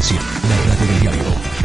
la radio del diario.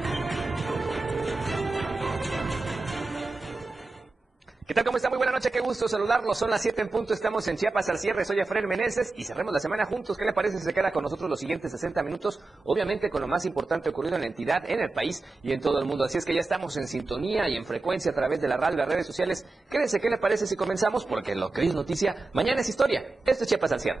Gusto saludarlos. Son las 7 en punto, estamos en Chiapas al cierre. Soy Efraín Meneses y cerremos la semana juntos. ¿Qué le parece si se queda con nosotros los siguientes 60 minutos? Obviamente con lo más importante ocurrido en la entidad, en el país y en todo el mundo. Así es que ya estamos en sintonía y en frecuencia a través de la radio y las redes sociales. Quédense, ¿qué le parece si comenzamos? Porque lo que es noticia, mañana es historia. Esto es Chiapas al cierre.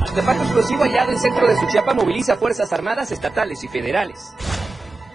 Artefacto explosivo hallado en centro de Suchiapa moviliza fuerzas armadas estatales y federales.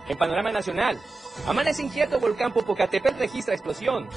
En panorama nacional, amanece inquieto volcán Popocatépetl registra explosión.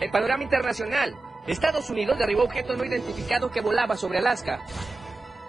En panorama internacional, Estados Unidos derribó objeto no identificado que volaba sobre Alaska.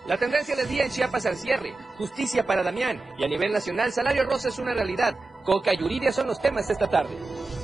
La tendencia del día en Chiapas al cierre, justicia para Damián y a nivel nacional, salario rosa es una realidad. Coca y Yuridia son los temas de esta tarde.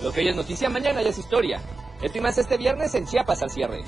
Lo que hoy es noticia, mañana ya es historia. Esto y más este viernes en Chiapas al cierre.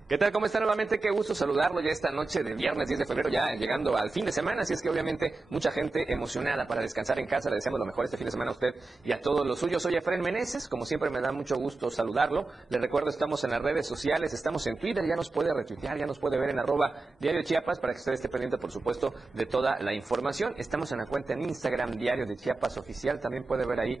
¿Qué tal? ¿Cómo está nuevamente? Qué gusto saludarlo ya esta noche de viernes 10 de febrero, ya llegando al fin de semana. Así es que obviamente mucha gente emocionada para descansar en casa. Le deseamos lo mejor este fin de semana a usted y a todos los suyos. Soy Efren Meneses, como siempre me da mucho gusto saludarlo. Le recuerdo, estamos en las redes sociales, estamos en Twitter, ya nos puede retuitear, ya nos puede ver en arroba Diario Chiapas para que usted esté pendiente, por supuesto, de toda la información. Estamos en la cuenta en Instagram, Diario de Chiapas Oficial. También puede ver ahí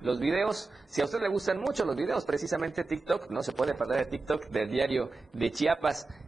los videos. Si a usted le gustan mucho los videos, precisamente TikTok, no se puede perder el TikTok del Diario de Chiapas.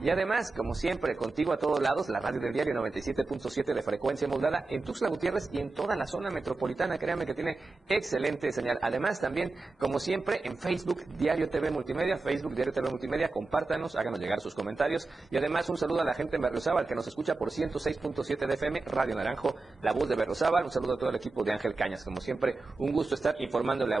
Y además, como siempre, contigo a todos lados, la radio del diario 97.7 de frecuencia modulada en Tuxtla Gutiérrez y en toda la zona metropolitana. Créame que tiene excelente señal. Además, también, como siempre, en Facebook, Diario TV Multimedia, Facebook, Diario TV Multimedia, compártanos, háganos llegar sus comentarios. Y además, un saludo a la gente en Berriozábal que nos escucha por 106.7 de FM, Radio Naranjo, La Voz de Berriozábal. Un saludo a todo el equipo de Ángel Cañas. Como siempre, un gusto estar informándole a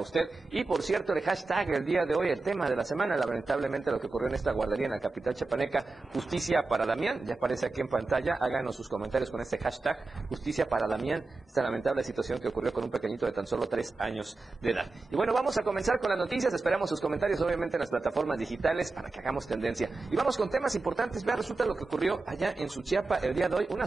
usted. Y por cierto, el hashtag el día de hoy, el tema de la semana, lamentablemente lo que ocurrió en esta guardería en la capital chapaneca, Justicia para Damián, ya aparece aquí en pantalla, háganos sus comentarios con este hashtag, Justicia para Damián, esta lamentable situación que ocurrió con un pequeñito de tan solo tres años de edad. Y bueno, vamos a comenzar con las noticias, esperamos sus comentarios obviamente en las plataformas digitales para que hagamos tendencia. Y vamos con temas importantes, vea, resulta lo que ocurrió allá en Suchiapa el día de hoy, una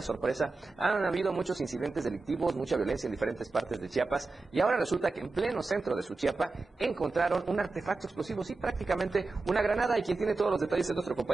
sorpresa, han habido muchos incidentes delictivos, mucha violencia en diferentes partes de Chiapas, y ahora resulta que en pleno centro de Suchiapa encontraron un artefacto explosivo, sí, prácticamente una granada, y quien tiene todos los detalles es nuestro compañero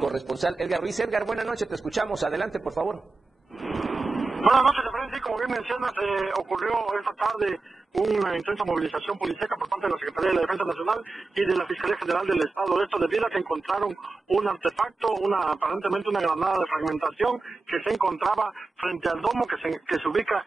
corresponsal Edgar Ruiz. Edgar, buenas noches, te escuchamos. Adelante, por favor. Buenas noches, Efraín. Como bien mencionas, eh, ocurrió esta tarde una intensa movilización policíaca por parte de la Secretaría de la Defensa Nacional y de la Fiscalía General del Estado. Esto debido a que encontraron un artefacto, una aparentemente una granada de fragmentación que se encontraba frente al domo que se, que se ubica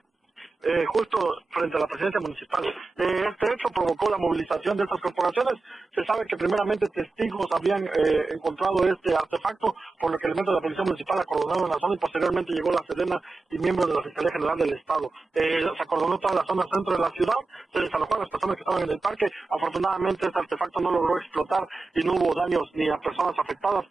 eh, justo frente a la presidencia municipal. Eh, este hecho provocó la movilización de estas corporaciones. Se sabe que primeramente testigos habían eh, encontrado este artefacto, por lo que elementos de la Policía Municipal acordonaron la zona y posteriormente llegó la Sedena y miembros de la Fiscalía General del Estado. se acordonó toda la zona centro de la ciudad, se desalojó a las personas que estaban en el parque. Afortunadamente este artefacto no logró explotar y no hubo daños ni a personas afectadas.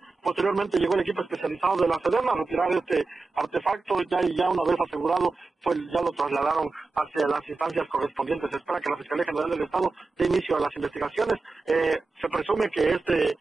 Posteriormente llegó el equipo especializado de la Sedena a retirar este artefacto ya y ya una vez asegurado, pues ya lo trasladaron hacia las instancias correspondientes. Se espera que la Fiscalía General del Estado dé inicio a las investigaciones. Eh, se presume que este,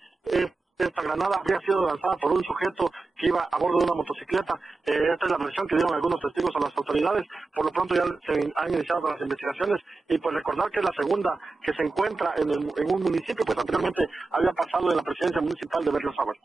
esta granada habría sido lanzada por un sujeto que iba a bordo de una motocicleta. Eh, esta es la versión que dieron algunos testigos a las autoridades. Por lo pronto ya se han iniciado las investigaciones y pues recordar que es la segunda que se encuentra en, un municipio, pues anteriormente había pasado de la presidencia municipal de Berriozábal.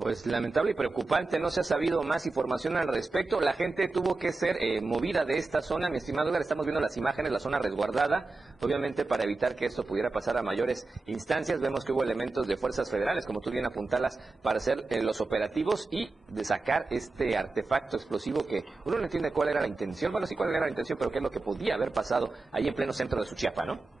Pues lamentable y preocupante, no se ha sabido más información al respecto. La gente tuvo que ser eh, movida de esta zona, mi estimado Edgar, estamos viendo las imágenes, la zona resguardada, obviamente para evitar que esto pudiera pasar a mayores instancias. Vemos que hubo elementos de fuerzas federales, como tú bien apuntalas, para hacer eh, los operativos y de sacar este artefacto explosivo que uno no entiende cuál era la intención, bueno, sí cuál era la intención, pero qué es lo que podía haber pasado ahí en pleno centro de Suchiapa, ¿no?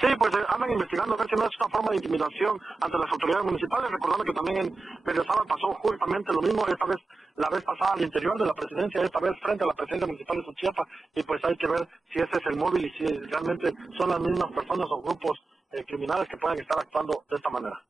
Sí, pues eh, andan investigando a ver si no es una forma de intimidación ante las autoridades municipales, recordando que también en Berriozábal pasó justamente lo mismo, esta vez la vez pasada al interior de la presidencia, esta vez frente a la presidencia municipal de Suchiapa, y pues hay que ver si ese es el móvil y si realmente son las mismas personas o grupos eh, criminales que pueden estar actuando de esta manera.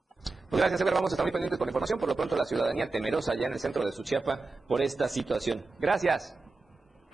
Pues gracias, Ever. Vamos a estar muy pendientes por la información. Por lo pronto, la ciudadanía temerosa ya en el centro de Suchiapa por esta situación. Gracias.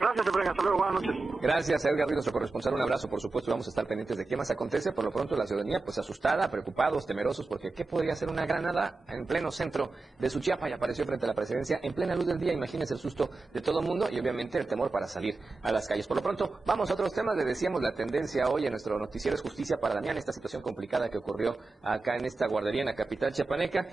Gracias, Efraín. Hasta luego. Buenas noches. Gracias, Edgar Ríos, nuestro corresponsal. Un abrazo, por supuesto. Vamos a estar pendientes de qué más acontece. Por lo pronto, la ciudadanía, pues asustada, preocupados, temerosos, porque ¿qué podría ser una granada en pleno centro de Suchiapa? Y apareció frente a la presidencia en plena luz del día. Imagínense el susto de todo el mundo y, obviamente, el temor para salir a las calles. Por lo pronto, vamos a otros temas. Le decíamos la tendencia hoy en nuestro noticiero es justicia para Damián, esta situación complicada que ocurrió acá en esta guardería en la capital chiapaneca.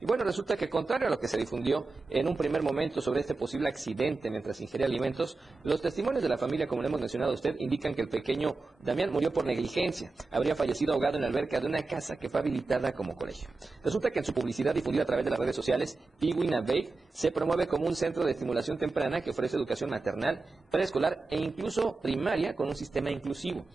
Y bueno, resulta que, contrario a lo que se difundió en un primer momento sobre este posible accidente mientras ingería alimentos, los testimonios de la familia como le hemos mencionado a usted, indican que el pequeño Damián murió por negligencia. Habría fallecido ahogado en la alberca de una casa que fue habilitada como colegio. Resulta que en su publicidad difundida a través de las redes sociales, Piguina Babe se promueve como un centro de estimulación temprana que ofrece educación maternal, preescolar e incluso primaria con un sistema inclusivo.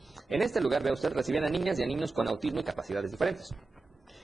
En este lugar, vea usted, recibían a niñas y a niños con autismo y capacidades diferentes.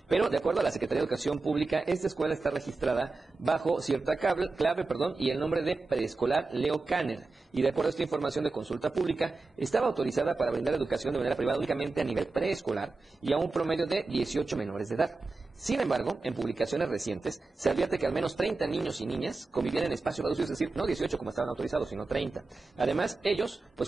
Pero, de acuerdo a la Secretaría de Educación Pública, esta escuela está registrada bajo cierta clave perdón, y el nombre de preescolar Leo Kanner. Y de acuerdo a esta información de consulta pública, estaba autorizada para brindar educación de manera privada únicamente a nivel preescolar y a un promedio de 18 menores de edad. Sin embargo, en publicaciones recientes se advierte que al menos 30 niños y niñas convivían en espacios reducidos, es decir, no 18 como estaban autorizados, sino 30. Además, ellos pues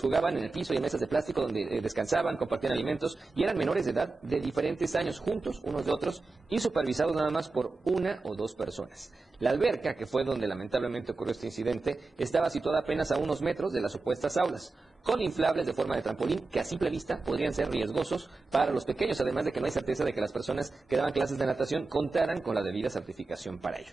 jugaban en el piso y en mesas de plástico donde eh, descansaban, compartían alimentos y eran menores de edad de diferentes años juntos unos de otros y supervisados nada más por una o dos personas. La alberca, que fue donde lamentablemente ocurrió este incidente, estaba situada apenas a unos metros de las supuestas aulas, con inflables de forma de trampolín que a simple vista podrían ser riesgosos para los pequeños, además de que no hay certeza de que las personas que daban clases de natación contaran con la debida certificación para ello.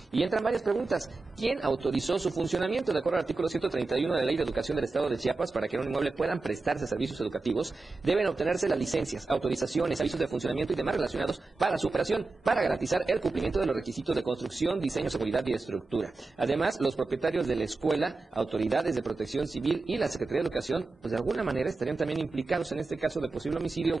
Y entran varias preguntas. ¿Quién autorizó su funcionamiento? De acuerdo al artículo 131 de la Ley de Educación del Estado de Chiapas, para que en un inmueble puedan prestarse servicios educativos, deben obtenerse las licencias, autorizaciones, avisos de funcionamiento y demás relacionados para su operación, para garantizar el cumplimiento de los requisitos de construcción, diseño, y estructura. Además, los propietarios de la escuela, autoridades de protección civil y la Secretaría de Educación, pues de alguna manera estarían también implicados en este caso de posible homicidio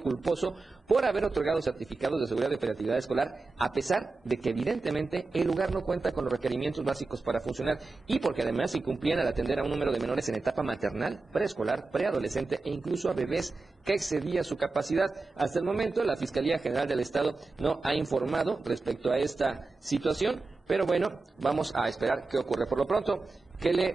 culposo por haber otorgado certificados de seguridad y operatividad escolar, a pesar de que evidentemente el lugar no cuenta con los requerimientos básicos para funcionar y porque además incumplían al atender a un número de menores en etapa maternal, preescolar, preadolescente e incluso a bebés que excedía su capacidad. Hasta el momento, la Fiscalía General del Estado no ha informado respecto a esta situación. Pero bueno, vamos a esperar qué ocurre. Por lo pronto, ¿qué le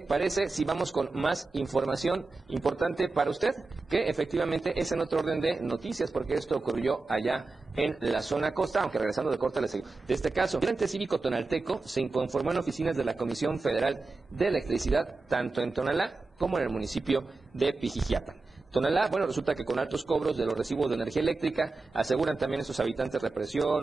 parece si vamos con más información importante para usted? Que efectivamente es en otro orden de noticias, porque esto ocurrió allá en la zona costa, aunque regresando de corte les De este caso, el Frente Cívico Tonalteco se inconformó en oficinas de la Comisión Federal de Electricidad, tanto en Tonalá como en el municipio de Pijijiapa. Tonalá, bueno, resulta que con altos cobros de los recibos de energía eléctrica, aseguran también a sus habitantes represión,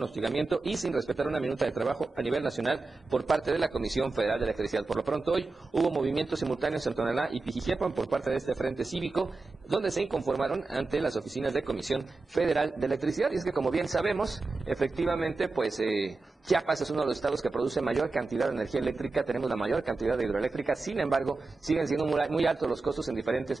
hostigamiento y sin respetar una minuta de trabajo a nivel nacional por parte de la Comisión Federal de Electricidad. Por lo pronto hoy hubo movimientos simultáneos en Tonalá y Pijijiapan por parte de este frente cívico, donde se inconformaron ante las oficinas de Comisión Federal de Electricidad. Y es que como bien sabemos, efectivamente, pues eh, Chiapas es uno de los estados que produce mayor cantidad de energía eléctrica, tenemos la mayor cantidad de hidroeléctrica, sin embargo, siguen siendo muy altos los costos en diferentes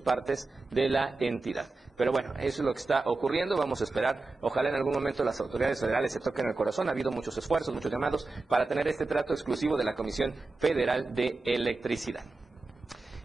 partes de la entidad. Pero bueno, eso es lo que está ocurriendo, vamos a esperar, ojalá en algún momento las autoridades federales se toquen el corazón, ha habido muchos esfuerzos, muchos llamados para tener este trato exclusivo de la Comisión Federal de Electricidad.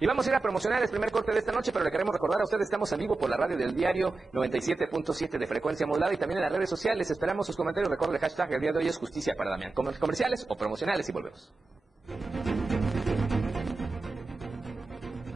Y vamos a ir a promocionar el primer corte de esta noche, pero le queremos recordar a ustedes, estamos en vivo por la radio del diario 97.7 de frecuencia modulada y también en las redes sociales. Esperamos sus comentarios. Recuerden el hashtag el día de hoy es justicia para Damián. Comerciales o promocionales y volvemos.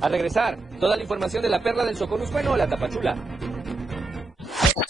A regresar, toda la información de la perla del Socorro Bueno o la Tapachula.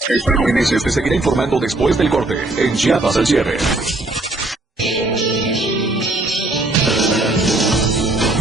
Esta Meneses te seguirá informando después del corte en Chiapas al cierre.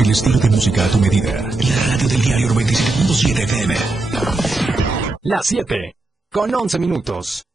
El estilo de música a tu medida. La radio del diario 97.7 FM. Las 7. Con 11 minutos.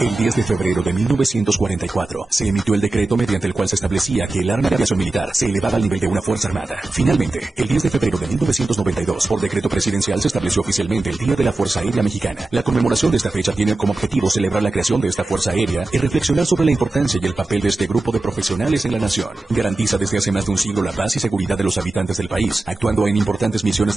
El 10 de febrero de 1944 se emitió el decreto mediante el cual se establecía que el arma de aviación militar se elevaba al nivel de una fuerza armada. Finalmente, el 10 de febrero de 1992, por decreto presidencial se estableció oficialmente el Día de la Fuerza Aérea Mexicana. La conmemoración de esta fecha tiene como objetivo celebrar la creación de esta Fuerza Aérea y reflexionar sobre la importancia y el papel de este grupo de profesionales en la nación. Garantiza desde hace más de un siglo la paz y seguridad de los habitantes del país, actuando en importantes misiones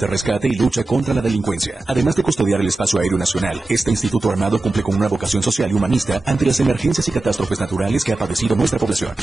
de rescate y lucha contra la delincuencia. Además de custodiar el espacio aéreo nacional, este instituto armado cumple con una vocación social y ante las emergencias y catástrofes naturales que ha padecido nuestra población.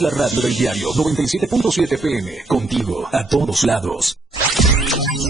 La radio del diario 97.7 FM, contigo a todos lados.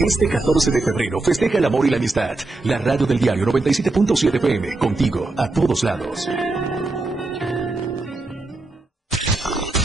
Este 14 de febrero festeja el amor y la amistad. La radio del diario 97.7 PM, contigo a todos lados.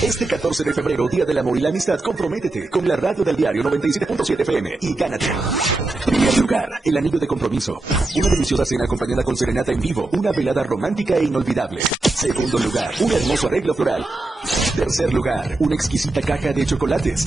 Este 14 de febrero, Día del Amor y la Amistad, comprométete con la radio del diario 97.7 FM y gánate. Primer lugar, el anillo de compromiso. Una deliciosa cena acompañada con serenata en vivo, una velada romántica e inolvidable. Segundo lugar, un hermoso arreglo floral. Tercer lugar, una exquisita caja de chocolates.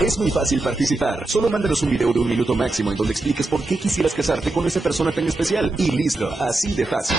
Es muy fácil participar. Solo mándanos un video de un minuto máximo en donde expliques por qué quisieras casarte con esa persona tan especial. Y listo, así de fácil.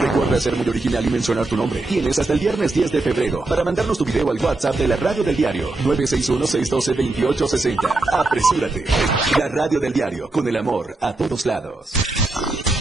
Recuerda ser muy original y mencionar tu nombre. Tienes hasta el viernes 10 de febrero para mandarnos tu video al WhatsApp de la radio del diario 961-612-2860. Apresúrate. La radio del diario, con el amor a todos lados.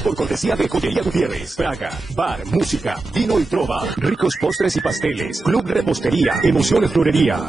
Por cortesía de Joyería Gutiérrez, Praga, bar, música, vino y trova, ricos postres y pasteles, club repostería, emociones florería.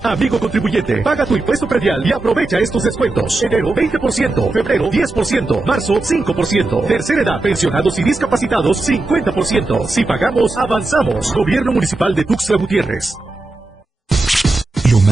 Amigo contribuyente, paga tu impuesto predial y aprovecha estos descuentos. Enero 20%, febrero 10%, marzo 5%, tercera edad, pensionados y discapacitados 50%. Si pagamos, avanzamos. Gobierno Municipal de Tuxtla Gutiérrez.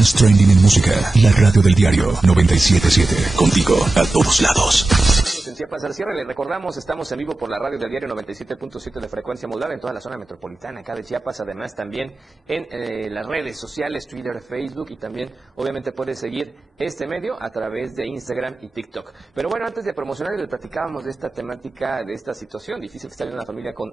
Más trending en música, la radio del diario 977. Contigo a todos lados. En Chiapas al cierre, le recordamos, estamos en vivo por la radio del diario 97.7 de frecuencia modulada en toda la zona metropolitana, acá de Chiapas, además también en eh, las redes sociales, Twitter, Facebook y también obviamente puedes seguir este medio a través de Instagram y TikTok. Pero bueno, antes de promocionar, le platicábamos de esta temática, de esta situación difícil que está en una familia con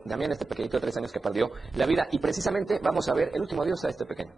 Damián, este pequeñito de tres años que perdió la vida y precisamente vamos a ver el último adiós a este pequeño.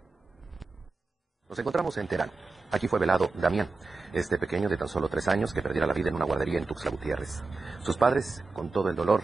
Nos encontramos en Terán. Aquí fue velado Damián, este pequeño de tan solo tres años que perdiera la vida en una guardería en Tuxtla Gutiérrez. Sus padres, con todo el dolor,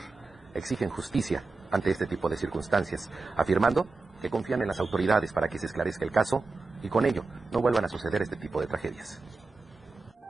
exigen justicia ante este tipo de circunstancias, afirmando que confían en las autoridades para que se esclarezca el caso y con ello no vuelvan a suceder este tipo de tragedias.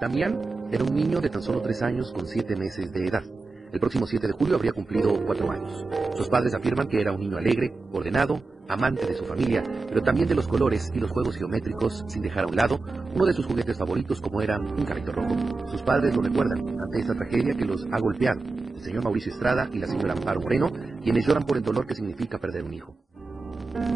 Damián era un niño de tan solo tres años con siete meses de edad. El próximo 7 de julio habría cumplido cuatro años. Sus padres afirman que era un niño alegre, ordenado, amante de su familia, pero también de los colores y los juegos geométricos, sin dejar a un lado uno de sus juguetes favoritos como era un carrito rojo. Sus padres lo recuerdan ante esta tragedia que los ha golpeado, el señor Mauricio Estrada y la señora Amparo Moreno, quienes lloran por el dolor que significa perder un hijo.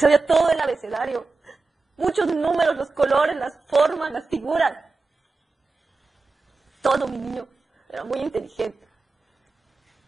Sabía todo el abecedario. Muchos números, los colores, las formas, las figuras. Todo mi niño. Era muy inteligente.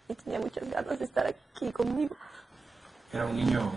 Y tenía muchas ganas de estar aquí conmigo. Era un niño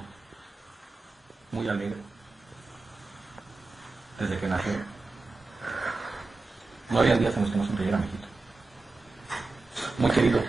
muy alegre. Desde que nació. No había días en los que no sonriera, mijito. Muy querido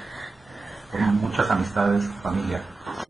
por muchas amistades, familia.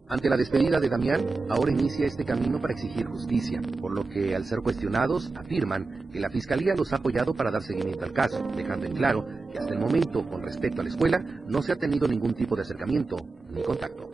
Ante la despedida de Damián, ahora inicia este camino para exigir justicia, por lo que al ser cuestionados afirman que la Fiscalía los ha apoyado para dar seguimiento al caso, dejando en claro que hasta el momento, con respecto a la escuela, no se ha tenido ningún tipo de acercamiento ni contacto.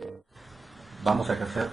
Vamos a ejercer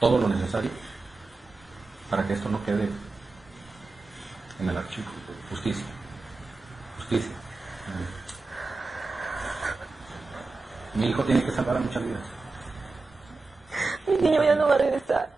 todo lo necesario para que esto no quede en el archivo. Justicia. Justicia. Mi hijo tiene que salvar a muchas vidas. Mi niño ya no va a regresar.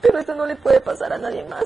Pero esto no le puede pasar a nadie más.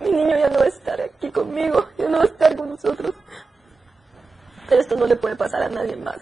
Mi niño ya no va a estar aquí conmigo, ya no va a estar con nosotros. Pero esto no le puede pasar a nadie más.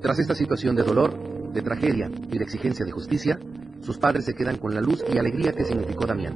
Tras esta situación de dolor, de tragedia y de exigencia de justicia, sus padres se quedan con la luz y alegría que significó Damián,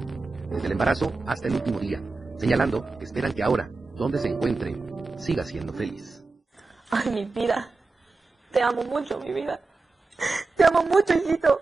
desde el embarazo hasta el último día, señalando que esperan que ahora, donde se encuentre, siga siendo feliz. Ay, mi vida. Te amo mucho, mi vida. Te amo mucho, hijito.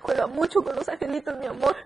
Juega mucho con los angelitos, mi amor.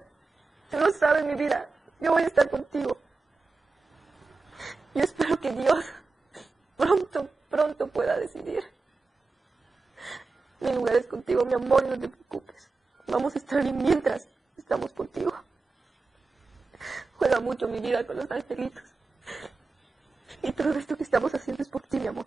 Tú no sabes, mi vida. Yo voy a estar contigo. Yo espero que Dios pronto, pronto pueda decidir. Mi lugar es contigo, mi amor, no te preocupes. Vamos a estar bien mientras estamos contigo. Juega mucho mi vida con los angelitos. Y todo esto que estamos haciendo es por ti, mi amor.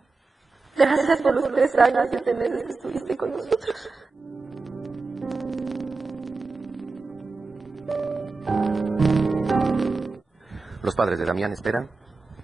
Gracias por los tres años y meses que estuviste con nosotros. Los padres de Damián esperan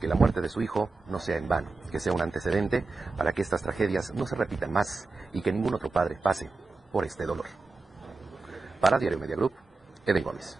que la muerte de su hijo no sea en vano, que sea un antecedente para que estas tragedias no se repitan más y que ningún otro padre pase por este dolor. Para Diario Media Group, Eden Gómez.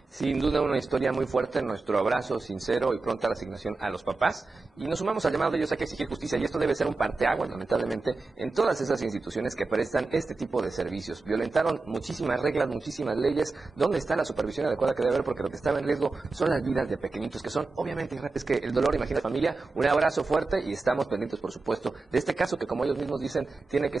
Sin duda una historia muy fuerte, nuestro abrazo sincero y pronta resignación a los papás y nos sumamos al llamado de ellos a que exigir justicia y esto debe ser un parteaguas lamentablemente en todas esas instituciones que prestan este tipo de servicios. Violentaron muchísimas reglas, muchísimas leyes, ¿dónde está la supervisión adecuada que debe haber? Porque lo que estaba en riesgo son las vidas de pequeñitos que son obviamente es que el dolor, imagina familia, un abrazo fuerte y estamos pendientes por supuesto de este caso que como ellos mismos dicen tiene que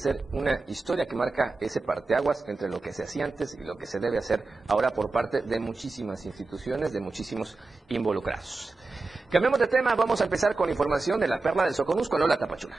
ser una historia que marca ese parteaguas entre lo que se hacía antes y lo que se debe hacer ahora por parte de muchísimas instituciones, de muchísimos involucrados. Cambiamos de tema, vamos a empezar con información de la perla del Soconusco, Lola Tapachula.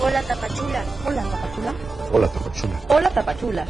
Hola Tapachula. Hola Tapachula. Hola Tapachula. Hola Tapachula.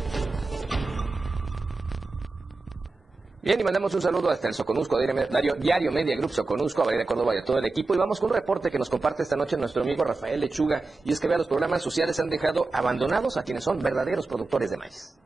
Bien, y mandamos un saludo hasta el Soconusco, Diario, Diario Media Group Soconusco, a de Córdoba y a todo el equipo. Y vamos con un reporte que nos comparte esta noche nuestro amigo Rafael Lechuga. Y es que vea, los programas sociales han dejado abandonados a quienes son verdaderos productores de maíz.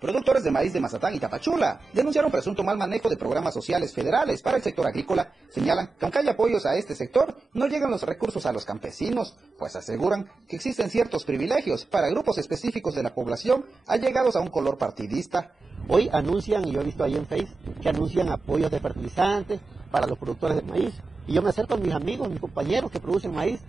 Productores de maíz de Mazatán y Tapachula denunciaron presunto mal manejo de programas sociales federales para el sector agrícola. Señalan que aunque hay apoyos a este sector, no llegan los recursos a los campesinos, pues aseguran que existen ciertos privilegios para grupos específicos de la población allegados a un color partidista. Hoy anuncian, y yo he visto ahí en Facebook, que anuncian apoyos de fertilizantes para los productores de maíz. Y yo me acerco a mis amigos, mis compañeros que producen maíz,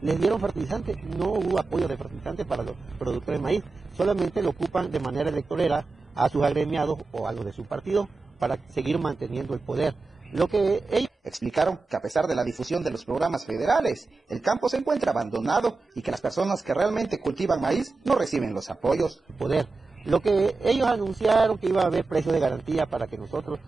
les dieron fertilizante. No hubo apoyo de fertilizante para los productores de maíz, solamente lo ocupan de manera electorera a sus agremiados o a los de su partido para seguir manteniendo el poder. Lo que ellos explicaron que a pesar de la difusión de los programas federales, el campo se encuentra abandonado y que las personas que realmente cultivan maíz no reciben los apoyos. Poder. Lo que ellos anunciaron que iba a haber precio de garantía para que nosotros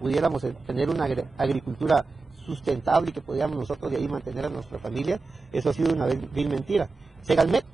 pudiéramos tener una agricultura sustentable y que pudiéramos nosotros de ahí mantener a nuestra familia, eso ha sido una vil mentira. Segalmet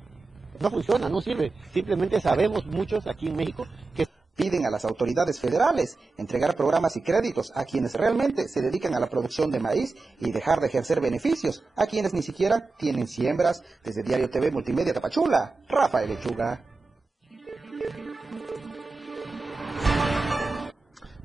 no funciona, no sirve. Simplemente sabemos muchos aquí en México que piden a las autoridades federales entregar programas y créditos a quienes realmente se dedican a la producción de maíz y dejar de ejercer beneficios a quienes ni siquiera tienen siembras. Desde Diario TV Multimedia Tapachula, Rafael Lechuga.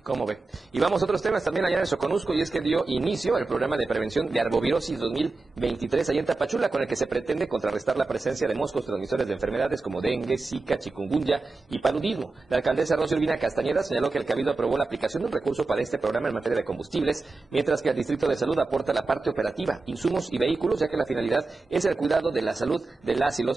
¿Cómo ve? Y vamos a otros temas también allá en Soconusco y es que dio inicio al programa de prevención de arbovirosis 2023 allá en Tapachula con el que se pretende contrarrestar la presencia de moscos transmisores de enfermedades como dengue, zika, chikungunya y paludismo. La alcaldesa Rosy Urbina Castañeda señaló que el Cabildo aprobó la aplicación de un recurso para este programa en materia de combustibles, mientras que el Distrito de Salud aporta la parte operativa, insumos y vehículos, ya que la finalidad es el cuidado de la salud de las y los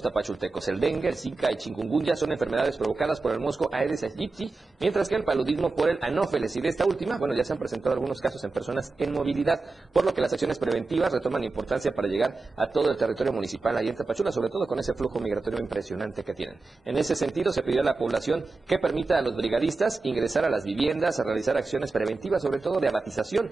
tapachultecos. El dengue, el zika y chikungunya son enfermedades provocadas por el mosco Aedes aegypti, mientras que el paludismo por el anófeles y de esta última, bueno, ya se han presentado algunos casos en personas en movilidad, por lo que las acciones preventivas retoman importancia para llegar a todo el territorio municipal ahí en Tapachula, sobre todo con ese flujo migratorio impresionante que tienen. En ese sentido, se pidió a la población que permita a los brigadistas ingresar a las viviendas, a realizar acciones preventivas, sobre todo de abatización,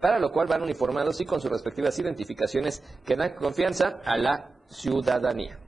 para lo cual van uniformados y con sus respectivas identificaciones que dan confianza a la ciudadanía.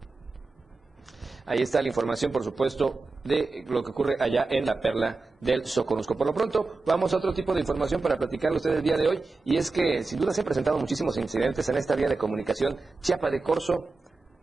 Ahí está la información, por supuesto, de lo que ocurre allá en la perla del Soconusco. Por lo pronto, vamos a otro tipo de información para platicarle ustedes el día de hoy, y es que sin duda se han presentado muchísimos incidentes en esta vía de comunicación Chiapa de Corso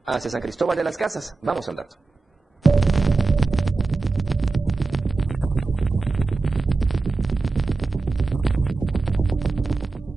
hacia San Cristóbal de las Casas. Vamos al dato.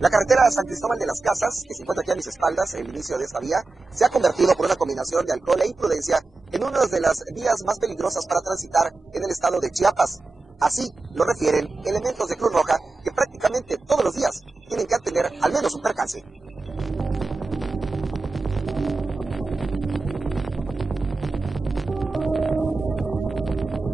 La carretera San Cristóbal de las Casas, que se encuentra aquí a mis espaldas, el inicio de esta vía, se ha convertido por una combinación de alcohol e imprudencia en una de las vías más peligrosas para transitar en el estado de Chiapas. Así lo refieren elementos de Cruz Roja que prácticamente todos los días tienen que tener al menos un percance.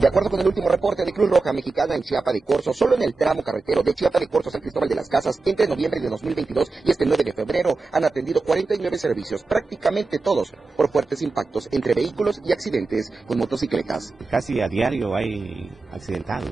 De acuerdo con el último reporte de Cruz Roja Mexicana en Chiapa de Corzo, solo en el tramo carretero de Chiapa de Corzo San Cristóbal de las Casas, entre noviembre de 2022 y este 9 de febrero, han atendido 49 servicios, prácticamente todos por fuertes impactos entre vehículos y accidentes con motocicletas. Casi a diario hay accidentados,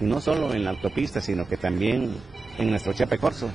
y no solo en la autopista, sino que también en nuestro Chiapa de Corzo.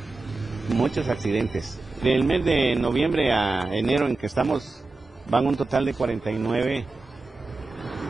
Muchos accidentes. Del mes de noviembre a enero en que estamos, van un total de 49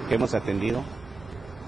que hemos atendido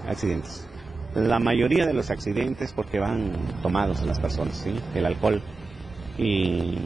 accidentes. La mayoría de los accidentes porque van tomados las personas. El alcohol. Y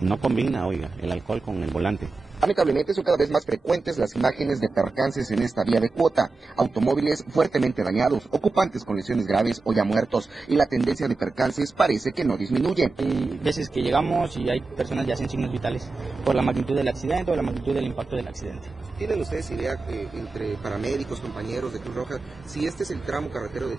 no combina, oiga, el alcohol con el volante. Lamentablemente son cada vez más frecuentes las imágenes de percances en esta vía de cuota, automóviles fuertemente dañados, ocupantes con lesiones graves o ya muertos, y la tendencia de percances parece que no disminuye. Hay veces que llegamos y hay personas ya sin signos vitales por la magnitud del accidente o la magnitud del impacto del accidente. ¿Tienen ustedes idea eh, entre paramédicos, compañeros de Cruz Roja, si este es el tramo carretero de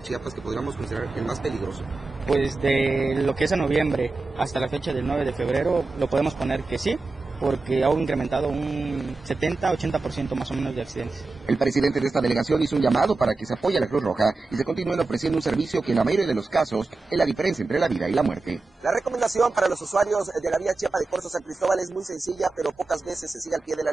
Chiapas que podríamos considerar el más peligroso? Pues de lo que es a noviembre hasta la fecha del 9 de febrero, lo podemos poner que sí, porque ha incrementado un 70-80% más o menos de accidentes. El presidente de esta delegación hizo un llamado para que se apoye a la Cruz Roja y se continúen ofreciendo un servicio que en la mayoría de los casos es la diferencia entre la vida y la muerte. La recomendación para los usuarios de la vía Chiapa de Corso San Cristóbal es muy sencilla, pero pocas veces se sigue al pie de la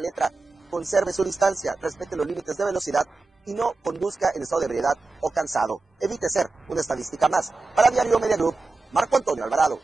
letra. Conserve su distancia, respete los límites de velocidad y no conduzca en estado de ebriedad o cansado. Evite ser una estadística más. Para Diario Media Group, Marco Antonio Alvarado.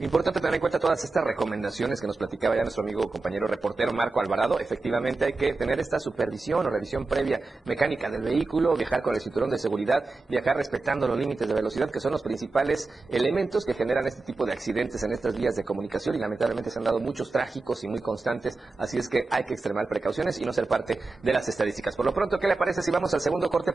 Importante tener en cuenta todas estas recomendaciones que nos platicaba ya nuestro amigo compañero reportero Marco Alvarado. Efectivamente hay que tener esta supervisión o revisión previa mecánica del vehículo, viajar con el cinturón de seguridad, viajar respetando los límites de velocidad que son los principales elementos que generan este tipo de accidentes en estas vías de comunicación y lamentablemente se han dado muchos trágicos y muy constantes, así es que hay que extremar precauciones y no ser parte de las estadísticas. Por lo pronto, ¿qué le parece si vamos al segundo corte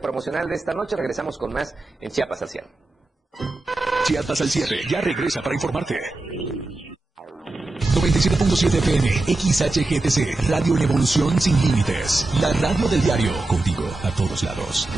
promocional de esta noche? Regresamos con más en Chiapas al. Chiapas al cierre, ya regresa para informarte. 97.7 FM, XHGTC, Radio Revolución Sin Límites. La radio del diario, contigo a todos lados.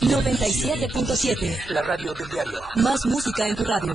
97.7, La radio del diario. más música en tu radio.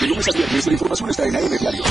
De lunes a viernes la información está en AM Diario.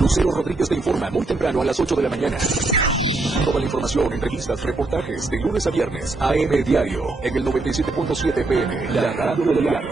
Lucero Rodríguez te informa muy temprano a las 8 de la mañana. Toda la información, entrevistas, reportajes de lunes a viernes. AM Diario en el 97.7 PM. La radio del diario.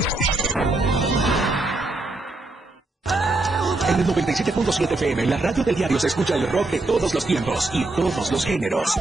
En el 97.7 FM, la radio del diario se escucha el rock de todos los tiempos y todos los géneros.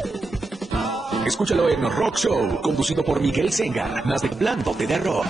Escúchalo en Rock Show, conducido por Miguel Senga, más de Plándote de Rock.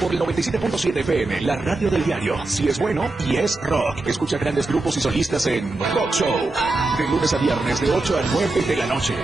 Por el 97.7 FM, la radio del diario. Si es bueno y es rock. Escucha grandes grupos y solistas en Rock Show. De lunes a viernes, de 8 a 9 de la noche.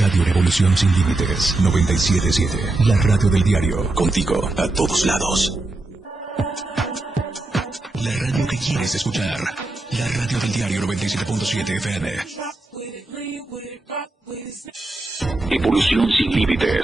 Radio Revolución Sin Límites, 97.7. La radio del diario. Contigo, a todos lados. La radio que quieres escuchar. La radio del diario 97.7 FM. Evolución sin límites.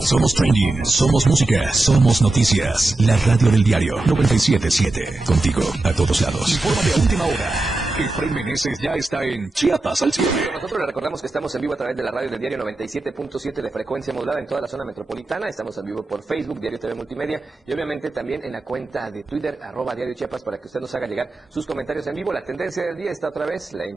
Somos trending, somos música, somos noticias. La radio del diario 977. Contigo a todos lados. Informa de última hora. Efraín Meneses ya está en Chiapas al cielo. Nosotros le recordamos que estamos en vivo a través de la radio del diario 97.7 de frecuencia modulada en toda la zona metropolitana. Estamos en vivo por Facebook, Diario TV Multimedia y obviamente también en la cuenta de Twitter, arroba Diario Chiapas, para que usted nos haga llegar sus comentarios en vivo. La tendencia del día está otra vez en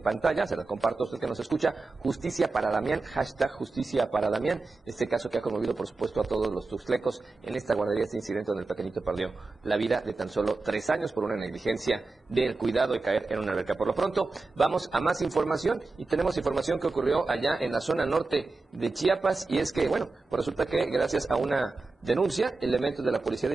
pantalla, se la comparto a usted que nos escucha. Justicia para Damián, hashtag Justicia para Damián. Este caso que ha conmovido, por supuesto, a todos los tuxtlecos en esta guardería, este incidente donde el pequeñito perdió la vida de tan solo tres años por una negligencia del cuidado de caer en una alberca. Por pronto, vamos a más información y tenemos información que ocurrió allá en la zona norte de Chiapas y es que, bueno, pues resulta que gracias a una denuncia, elementos de la Policía de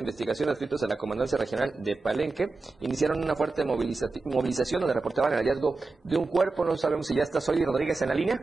Investigación adscritos a la Comandancia Regional de Palenque iniciaron una fuerte moviliza- movilización donde reportaban el hallazgo de un cuerpo. No sabemos si ya está Soy Rodríguez en la línea.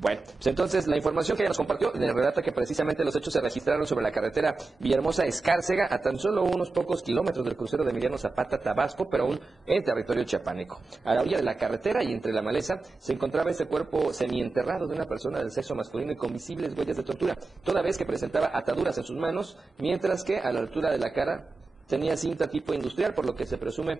Bueno, pues entonces la información que ella nos compartió le relata que precisamente los hechos se registraron sobre la carretera Villahermosa Escárcega a tan solo unos pocos kilómetros del crucero de Emiliano Zapata Tabasco, pero aún en territorio chiapaneco. A la orilla de la carretera y entre la maleza se encontraba ese cuerpo semienterrado de una persona del sexo masculino y con visibles huellas de tortura, toda vez que presentaba ataduras en sus manos, mientras que a la altura de la cara tenía cinta tipo industrial, por lo que se presume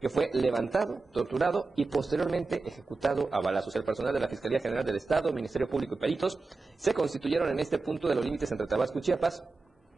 que fue levantado, torturado y posteriormente ejecutado a balazos. El personal de la Fiscalía General del Estado, Ministerio Público y peritos se constituyeron en este punto de los límites entre Tabasco y Chiapas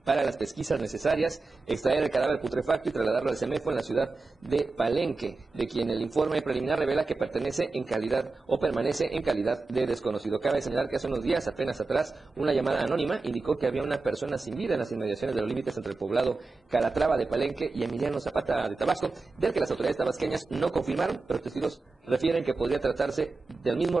para las pesquisas necesarias, extraer el cadáver putrefacto y trasladarlo al CEMEFO en la ciudad de Palenque, de quien el informe preliminar revela que pertenece en calidad o permanece en calidad de desconocido. Cabe señalar que hace unos días, apenas atrás, una llamada anónima indicó que había una persona sin vida en las inmediaciones de los límites entre el poblado Calatrava de Palenque y Emiliano Zapata de Tabasco, del que las autoridades tabasqueñas no confirmaron, pero testigos refieren que podría tratarse del mismo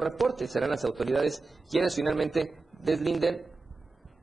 reporte. Serán las autoridades quienes finalmente deslinden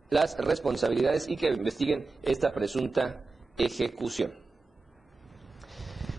las responsabilidades y que investiguen esta presunta ejecución.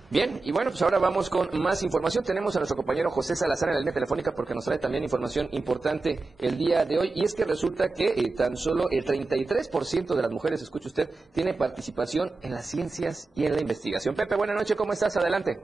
Bien, y bueno, pues ahora vamos con más información. Tenemos a nuestro compañero José Salazar en la línea telefónica porque nos trae también información importante el día de hoy. Y es que resulta que eh, tan solo el 33% de las mujeres, escuche usted, tiene participación en las ciencias y en la investigación. Pepe, buenas noches, ¿cómo estás? Adelante.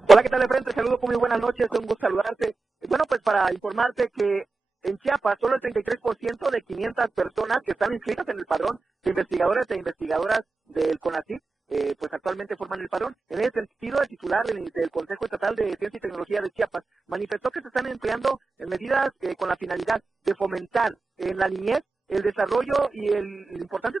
Hola, ¿qué tal de frente? Saludo, muy buenas noches, un gusto saludarte. Bueno, pues para informarte que en Chiapas, solo el 33% de 500 personas que están inscritas en el padrón de investigadores e investigadoras del CONACYT, eh, pues actualmente forman el padrón. En ese sentido, el titular del, Consejo Estatal de Ciencia y Tecnología de Chiapas manifestó que se están empleando medidas eh, con la finalidad de fomentar en la niñez el desarrollo y el, importante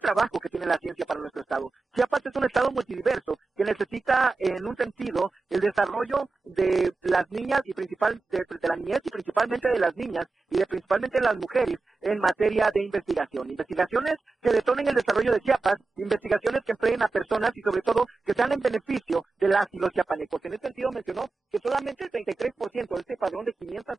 trabajo que tiene la ciencia para nuestro estado. Chiapas es un estado multidiverso que necesita, en un sentido, el desarrollo de las niñas y principal de, la niñez y principalmente de las niñas y de principalmente de las mujeres en materia de investigación. Investigaciones que detonen el desarrollo de Chiapas, investigaciones que empleen a personas y sobre todo que sean en beneficio de las y los chiapanecos. En este sentido mencionó que solamente el 33% de este padrón de 500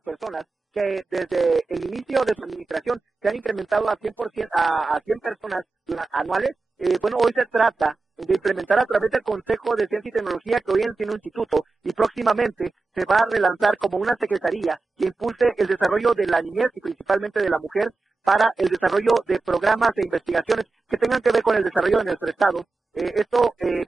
personas que desde el inicio de su administración se han incrementado a 100%, a, a 100 personas anuales, eh, bueno, hoy se trata de implementar a través del Consejo de Ciencia y Tecnología que hoy tiene un instituto y próximamente se va a relanzar como una secretaría que impulse el desarrollo de la niñez y principalmente de la mujer para el desarrollo de programas e investigaciones que tengan que ver con el desarrollo de nuestro Estado. Eh, esto eh,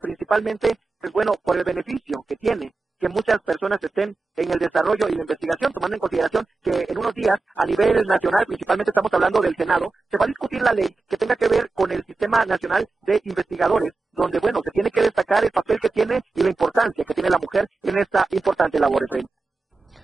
principalmente, pues bueno, por el beneficio que tiene que muchas personas estén en el desarrollo y la investigación, tomando en consideración que en unos días, a nivel nacional, principalmente estamos hablando del Senado, se va a discutir la ley que tenga que ver con el Sistema Nacional de Investigadores, donde, bueno, se tiene que destacar el papel que tiene y la importancia que tiene la mujer en esta importante labor.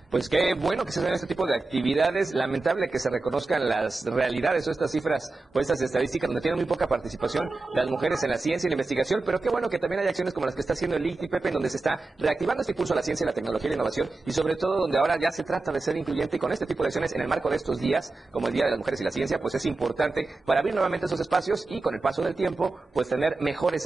Pues qué bueno que se den este tipo de actividades. Lamentable que se reconozcan las realidades o estas cifras o estas estadísticas donde tienen muy poca participación las mujeres en la ciencia y la investigación. Pero qué bueno que también hay acciones como las que está haciendo el ICT Pepe, donde se está reactivando este impulso a la ciencia, la tecnología y la innovación. Y sobre todo donde ahora ya se trata de ser incluyente y con este tipo de acciones en el marco de estos días, como el Día de las Mujeres y la Ciencia, pues es importante para abrir nuevamente esos espacios y con el paso del tiempo, pues tener mejores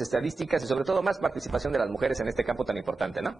estadísticas y sobre todo más participación de las mujeres en este campo tan importante, ¿no?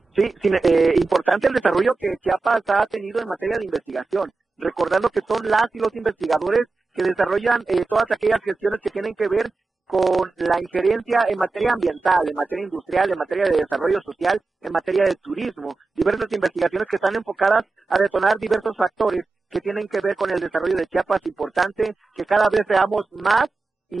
Sí, eh, importante el desarrollo que Chiapas ha tenido en materia de investigación, recordando que son las y los investigadores que desarrollan eh, todas aquellas gestiones que tienen que ver con la injerencia en materia ambiental, en materia industrial, en materia de desarrollo social, en materia de turismo, diversas investigaciones que están enfocadas a detonar diversos factores que tienen que ver con el desarrollo de Chiapas importante, que cada vez seamos más y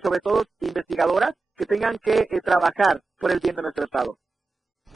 sobre todo investigadoras que tengan que eh, trabajar por el bien de nuestro Estado.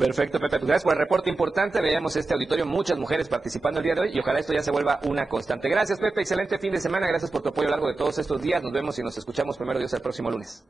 Perfecto, Pepe. Pues gracias por el reporte importante. Veamos este auditorio, muchas mujeres participando el día de hoy y ojalá esto ya se vuelva una constante. Gracias, Pepe. Excelente fin de semana. Gracias por tu apoyo a lo largo de todos estos días. Nos vemos y nos escuchamos primero Dios el próximo lunes.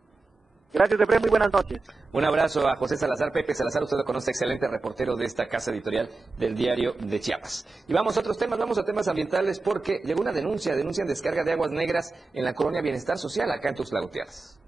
Gracias, Pepe. Muy buenas noches. Un abrazo a José Salazar. Pepe Salazar, usted lo conoce, excelente reportero de esta casa editorial del diario de Chiapas. Y vamos a otros temas, vamos a temas ambientales porque llegó una denuncia, denuncian descarga de aguas negras en la colonia Bienestar Social acá en Tuxtla Gutiérrez.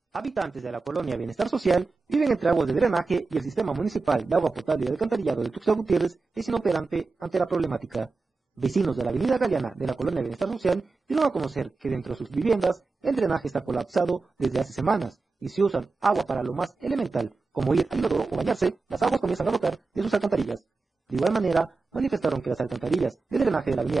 Habitantes de la colonia Bienestar Social viven entre aguas de drenaje y el sistema municipal de agua potable y alcantarillado de Tuxtla Gutiérrez es inoperante ante la problemática. Vecinos de la avenida Galeana de la colonia Bienestar Social dieron a conocer que dentro de sus viviendas el drenaje está colapsado desde hace semanas y si usan agua para lo más elemental, como ir al inodoro o bañarse, las aguas comienzan a brotar de sus alcantarillas. De igual manera, manifestaron que las alcantarillas de drenaje de la avenida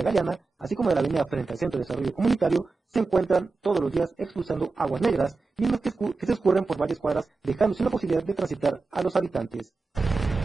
Galeana, así como de la avenida frente al Centro de Desarrollo Comunitario, se encuentran todos los días expulsando aguas negras, mismas que, se escurren por varias cuadras, dejando sin la posibilidad de transitar a los habitantes.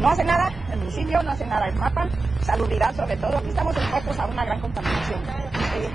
No hace nada el municipio, no hace nada el mapa, salubridad sobre todo. Aquí estamos expuestos a una gran contaminación. Eh,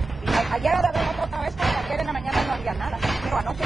ayer ahora otra vez, porque ayer en la mañana no había nada, pero anoche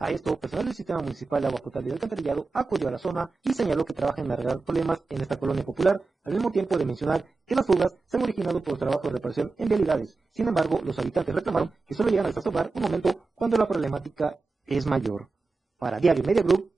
A esto, personal del Sistema Municipal de Agua Potable y Alcantarillado acudió a la zona y señaló que trabaja en arreglar problemas en esta colonia popular, al mismo tiempo de mencionar que las fugas se han originado por trabajos de reparación en vialidades. Sin embargo, los habitantes reclamaron que solo llegan a desasolvar un momento cuando la problemática es mayor. Para Diario Media Group,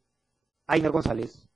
Ainer González.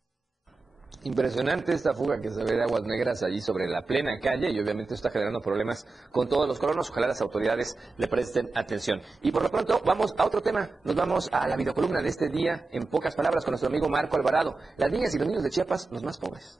Impresionante esta fuga que se ve de aguas negras allí sobre la plena calle y obviamente está generando problemas con todos los colonos. Ojalá las autoridades le presten atención. Y por lo pronto vamos a otro tema. Nos vamos a la videocolumna de este día en pocas palabras con nuestro amigo Marco Alvarado. Las niñas y los niños de Chiapas, los más pobres.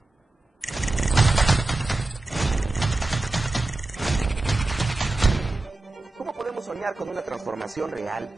¿Cómo podemos soñar con una transformación real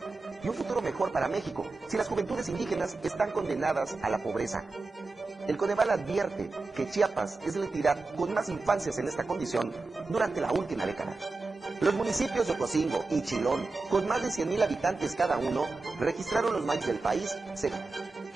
y un futuro mejor para México si las juventudes indígenas están condenadas a la pobreza? El Coneval advierte que Chiapas es la entidad con más infancias en esta condición durante la última década. Los municipios de Ocosingo y Chilón, con más de 100.000 habitantes cada uno, registraron los mayos del país.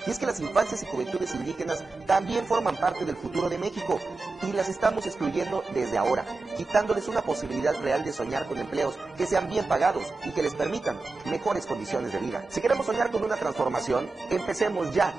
Y es que las infancias y juventudes indígenas también forman parte del futuro de México y las estamos excluyendo desde ahora, quitándoles una posibilidad real de soñar con empleos que sean bien pagados y que les permitan mejores condiciones de vida. Si queremos soñar con una transformación, empecemos ya,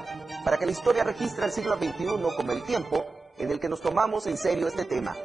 para que la historia registre el siglo XXI como el tiempo en el que nos tomamos en serio este tema,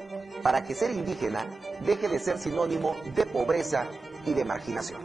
para que ser indígena deje de ser sinónimo de pobreza y de marginación.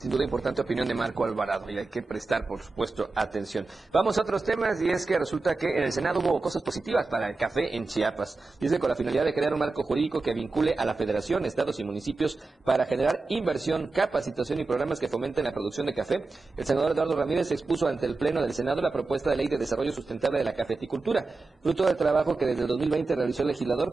Sin duda importante opinión de Marco Alvarado y hay que prestar, por supuesto, atención. Vamos a otros temas y es que resulta que en el Senado hubo cosas positivas para el café en Chiapas. Dice con la finalidad de crear un marco jurídico que vincule a la federación, estados y municipios para generar inversión, capacitación y programas que fomenten la producción de café. El senador Eduardo Ramírez expuso ante el Pleno del Senado la propuesta de ley de desarrollo sustentable de la cafeticultura, fruto del trabajo que desde el 2020 realizó el legislador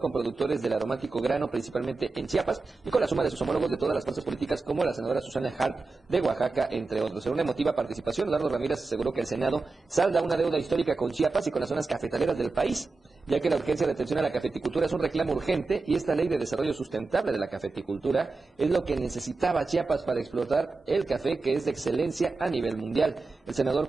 con productores del aromático grano, principalmente en Chiapas, y con la suma de sus homólogos de todas las fuerzas políticas como la senadora Susana Hart de Oaxaca, entre otros. En una emotiva participación, Eduardo Ramírez aseguró que el Senado salda una deuda histórica con Chiapas y con las zonas cafetaleras del país, ya que la urgencia de atención a la cafeticultura es un reclamo urgente y esta ley de desarrollo sustentable de la cafeticultura es lo que necesitaba Chiapas para explotar el café que es de excelencia a nivel mundial. El senador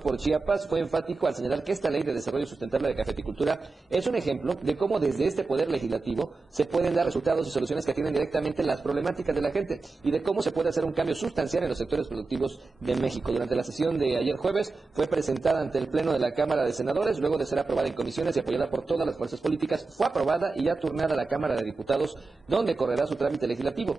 por Chiapas fue enfático al señalar que esta ley de desarrollo sustentable de cafeticultura es un ejemplo de cómo desde este poder legislativo se pueden dar resultados y soluciones que atienden directamente las problemáticas de la gente y de cómo se puede hacer un cambio sustancial en los sectores productivos de México. Durante la sesión de ayer jueves fue presentada ante el Pleno de la Cámara de Senadores, luego de ser aprobada en comisiones y apoyada por todas las fuerzas políticas, fue aprobada y ya turnada a la Cámara de Diputados, donde correrá su trámite legislativo.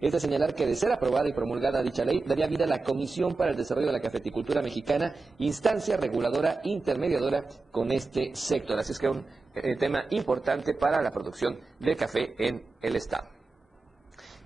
Es de señalar que de ser aprobada y promulgada dicha ley, daría vida a la Comisión para el Desarrollo de la Cafeticultura Mexicana, instancia reguladora intermediadora con este sector. Así es que un eh, tema importante para la producción de café en el Estado.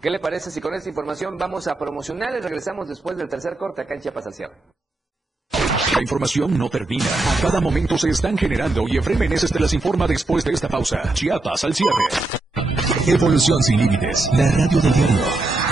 ¿Qué le parece si con esta información vamos a promocionar y regresamos después del tercer corte acá en Chiapas al cierre? La información no termina. A cada momento se están generando y Efraín Meneses te las informa después de esta pausa. Chiapas al cierre. Evolución sin límites. La radio del diario.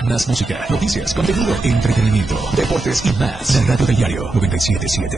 Más música, noticias, contenido, entretenimiento, deportes y más. La radio del diario 977.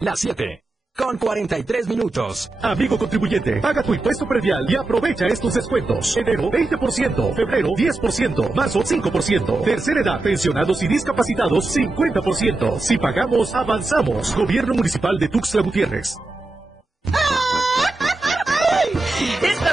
Las 7. Con 43 minutos. Amigo contribuyente, paga tu impuesto predial y aprovecha estos descuentos. Enero 20%, febrero 10%, marzo 5%, tercera edad, pensionados y discapacitados 50%. Si pagamos, avanzamos. Gobierno Municipal de Tuxtla Gutiérrez.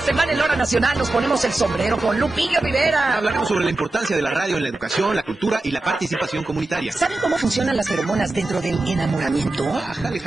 Semana en Hora Nacional nos ponemos el sombrero con Lupillo Rivera. Hablaremos sobre la importancia de la radio en la educación, la cultura y la participación comunitaria. ¿Saben cómo funcionan las feromonas dentro del enamoramiento?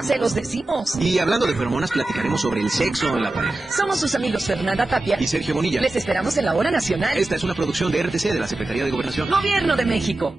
Se los decimos. Y hablando de feromonas, platicaremos sobre el sexo en la pareja. Somos sus amigos Fernanda Tapia Y Sergio Bonilla. Les esperamos en la Hora Nacional. Esta es una producción de RTC de la Secretaría de Gobernación. Gobierno de México.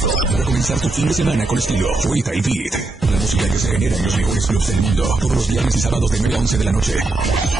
Para comenzar tu fin de semana con estilo, Fuita y Beat. La música que se genera en los mejores clubs del mundo. Todos los viernes y sábados de 9 a 11 de la noche.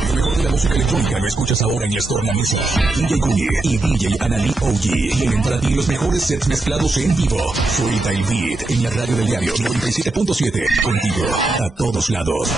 Lo mejor de la música electrónica lo escuchas ahora en Store La Mesa. DJ Kuni y DJ Anali OG tienen para ti los mejores sets mezclados en vivo. Fuita y Beat en la radio del diario 97.7. Contigo a todos lados.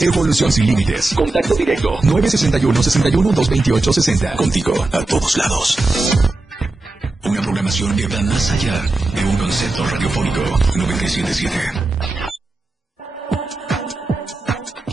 Evolución sin límites. Contacto directo. 961 61 228 60. Contigo a todos lados. Una programación que va más allá de un concepto radiofónico. 977.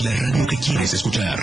La radio que quieres escuchar.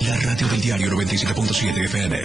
La radio del diario 97.7 FM.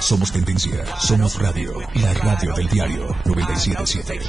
Somos tendencia, somos radio, la radio del diario 977.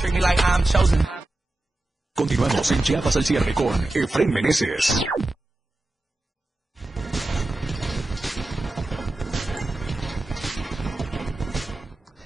Continuamos en Chiapas al cierre con Efren Meneses.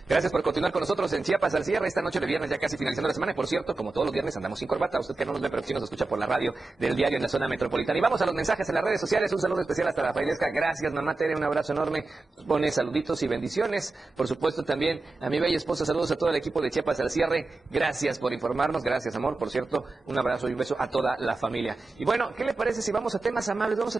Gracias por continuar con nosotros en Chiapas al cierre. Esta noche de viernes, ya casi finalizando la semana. Y por cierto, como todos los viernes, andamos sin corbata. Usted que no nos ve, pero sí nos escucha por la radio del diario en la zona metropolitana. Y vamos a los mensajes en las redes sociales. Un saludo especial hasta la Failesca. Gracias, mamá Tere. Un abrazo enorme. Pone saluditos y bendiciones. Por supuesto, también a mi bella esposa. Saludos a todo el equipo de Chiapas al cierre. Gracias por informarnos. Gracias, amor. Por cierto, un abrazo y un beso a toda la familia. Y bueno, ¿qué le parece si vamos a temas amables? Vamos a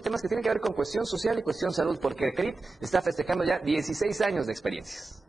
temas que tienen que ver con cuestión social y cuestión salud, porque CRIT está festejando ya 16 años de experiencias.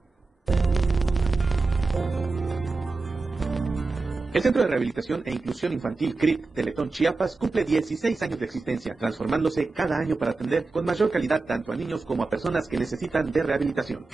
El Centro de Rehabilitación e Inclusión Infantil CRIT Teletón Chiapas cumple 16 años de existencia, transformándose cada año para atender con mayor calidad tanto a niños como a personas que necesitan de rehabilitación.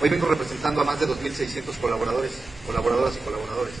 Hoy vengo representando a más de 2.600 colaboradores, colaboradoras y colaboradores,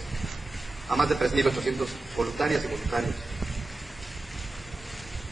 a más de 3.800 voluntarias y voluntarios,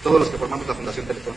todos los que formamos la Fundación Teletón.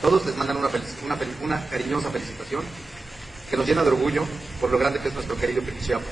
Todos les mandan una, cariñosa felicitación que nos llena de orgullo por lo grande que es nuestro querido CRIT Chiapas.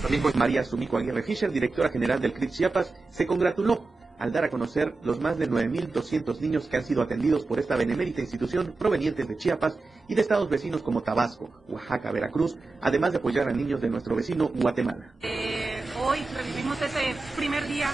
También con María Sumico Aguirre Fischer, directora general del CRIT Chiapas, se congratuló al dar a conocer los más de 9.200 niños que han sido atendidos por esta benemérita institución provenientes de Chiapas y de estados vecinos como Tabasco, Oaxaca, Veracruz, además de apoyar a niños de nuestro vecino Guatemala. Eh, hoy revivimos ese primer día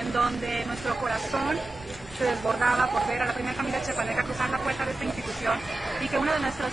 en donde nuestro corazón se desbordaba por ver a la primera familia chiapaneca cruzar la puerta de esta institución y que una de nuestras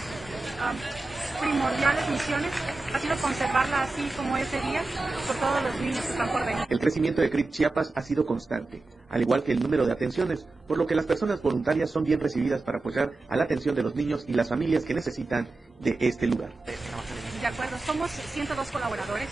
primordiales misiones ha sido conservarla así como ese día por todos los niños que están por venir. El crecimiento de CRIT Chiapas ha sido constante, al igual que el número de atenciones, por lo que las personas voluntarias son bien recibidas para apoyar a la atención de los niños y las familias que necesitan de este lugar. De acuerdo, somos 102 colaboradores.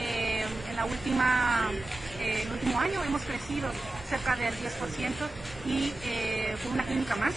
Eh, en la última, eh, el último año hemos crecido cerca del 10% y eh, con una clínica más.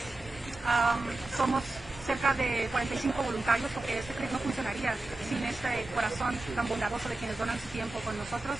Am, somos cerca de 45 voluntarios porque este CRIT no funcionaría sin este corazón tan bondadoso de quienes donan su tiempo con nosotros.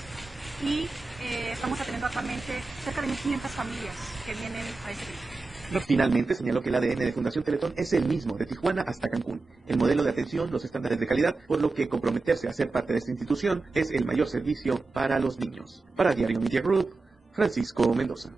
Y eh, estamos atendiendo actualmente cerca de 1.500 familias que vienen a este CRIT. Finalmente, señaló que el ADN de Fundación Teletón es el mismo, de Tijuana hasta Cancún. El modelo de atención, los estándares de calidad, por lo que comprometerse a ser parte de esta institución es el mayor servicio para los niños. Para Diario Media Group, Francisco Mendoza.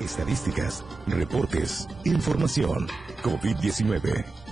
Estadísticas, reportes, información. COVID-19.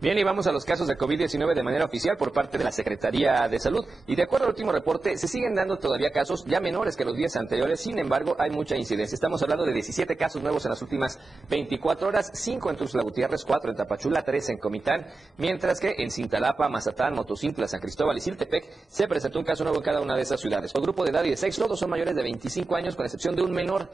Bien, y vamos a los casos de COVID-19 de manera oficial por parte de la Secretaría de Salud. Y de acuerdo al último reporte, se siguen dando todavía casos ya menores que los días anteriores. Sin embargo, hay mucha incidencia. Estamos hablando de 17 casos nuevos en las últimas 24 horas, 5 en Tuxtla Gutiérrez, 4 en Tapachula, 3 en Comitán, mientras que en Cintalapa, Mazatán, Motocintla, San Cristóbal y Siltepec se presentó un caso nuevo en cada una de esas ciudades. Por grupo de edad y de sexo, todos son mayores de 25 años, con excepción de un menor.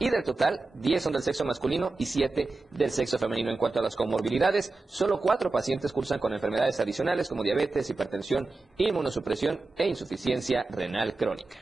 Y del total, 10 son del sexo masculino y 7 del sexo femenino. En cuanto a las comorbilidades, solo 4 pacientes cursan con enfermedades adicionales como diabetes, hipertensión, inmunosupresión e insuficiencia renal crónica.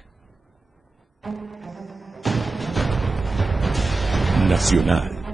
Nacional.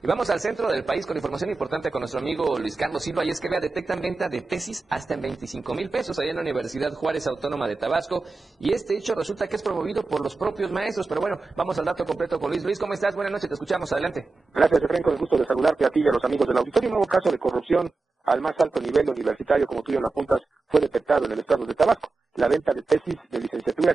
Y vamos al centro del país con información importante con nuestro amigo Luis Carlos Silva. Y es que vea, detectan venta de tesis hasta en 25 mil pesos allá en la Universidad Juárez Autónoma de Tabasco. Y este hecho resulta que es promovido por los propios maestros. Pero bueno, vamos al dato completo con Luis. Luis, ¿cómo estás? Buenas noches, te escuchamos. Adelante. Gracias, Efraín, con el gusto de saludarte a ti y a los amigos del auditorio. Un nuevo caso de corrupción al más alto nivel universitario, como tú ya lo apuntas, fue detectado en el estado de Tabasco. La venta de tesis de licenciatura,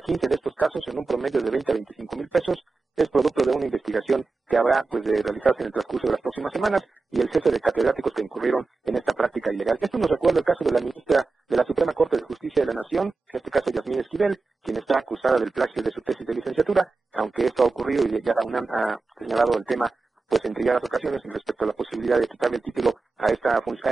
15 de estos casos en un promedio de 20 a 25 mil pesos, es producto de una investigación que habrá pues de realizarse en el transcurso de las próximas semanas y el cese de catedráticos que incurrieron en esta práctica ilegal. Esto nos recuerda el caso de la ministra de la Suprema Corte de Justicia de la Nación, en este caso Yasmín Esquivel, quien está acusada del plagio de su tesis de licenciatura, aunque esto ha ocurrido y ya la ha señalado el tema pues en trilladas ocasiones respecto a la posibilidad de quitarle el título a esta, a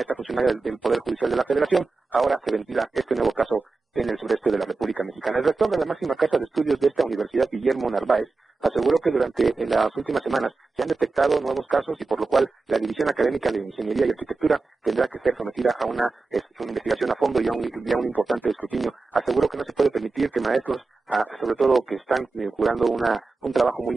esta funcionaria del, Poder Judicial de la Federación, ahora se ventila este nuevo caso en el sureste de la República Mexicana. El rector de la máxima casa de estudios de esta universidad, Guillermo Narváez, aseguró que durante las últimas semanas se han detectado nuevos casos y por lo cual la División Académica de Ingeniería y Arquitectura tendrá que ser sometida a una, investigación a fondo y a, un, y a, un, importante escrutinio. Aseguró que no se puede permitir que maestros, a, sobre todo que están eh, jurando una, un trabajo muy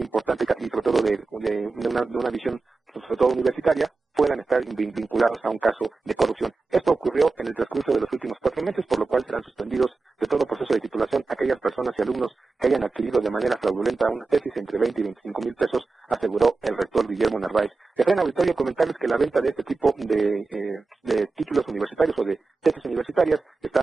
importante y sobre todo de, de, de, una, de una visión sobre todo universitaria, puedan estar vinculados a un caso de corrupción. Esto ocurrió en el transcurso de los últimos cuatro meses, por lo cual serán suspendidos de todo proceso de titulación aquellas personas y alumnos que hayan adquirido de manera fraudulenta una tesis entre 20 y 25 mil pesos, aseguró el rector Guillermo Narváez. En auditorio comentarles que la venta de este tipo de, eh, de títulos universitarios o de tesis universitarias está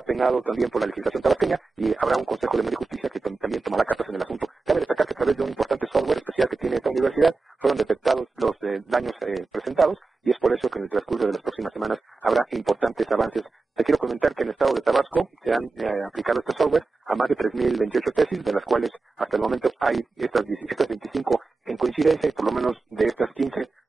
penado también por la legislación tabasqueña y habrá un Consejo de Medio Justicia que también tomará cartas en el asunto. Cabe destacar que a través de un importante software especial que tiene esta universidad fueron detectados los eh, daños eh, presentados y es por eso que en el transcurso de las próximas semanas habrá importantes avances. Te quiero comentar que en el estado de Tabasco se han eh, aplicado este software a más de 3.028 tesis, de las cuales hasta el momento hay estas, estas 25 en coincidencia y por lo menos de estas 15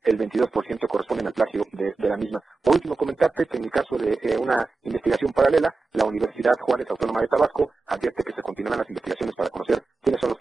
el 22% corresponden al plagio de, la misma. Por último, comentarte que en el caso de eh, una investigación paralela, la Universidad Juárez Autónoma de Tabasco advierte que se continuarán las investigaciones para conocer quiénes son los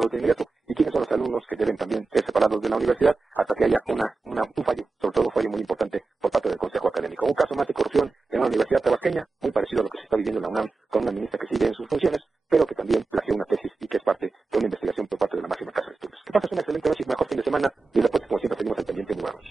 cesados de inmediato y quiénes son los alumnos que deben también ser separados de la universidad hasta que haya una, un fallo, sobre todo un fallo muy importante por parte del Consejo Académico. Un caso más de corrupción en una universidad tabasqueña, muy parecido a lo que se está viviendo en la UNAM con una ministra que sigue en sus funciones, pero que también plagió una tesis y que es parte de una investigación por parte de la máxima casa de estudios. Que pases una excelente noche y mejor fin de semana y después, como siempre, seguimos al pendiente de nuevos.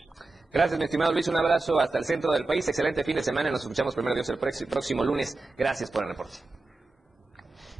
Gracias, mi estimado Luis. Un abrazo hasta el centro del país. Excelente fin de semana. Nos escuchamos primero Dios el próximo lunes. Gracias por el reporte.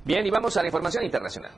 Bien, y vamos a la información internacional.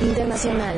Internacional.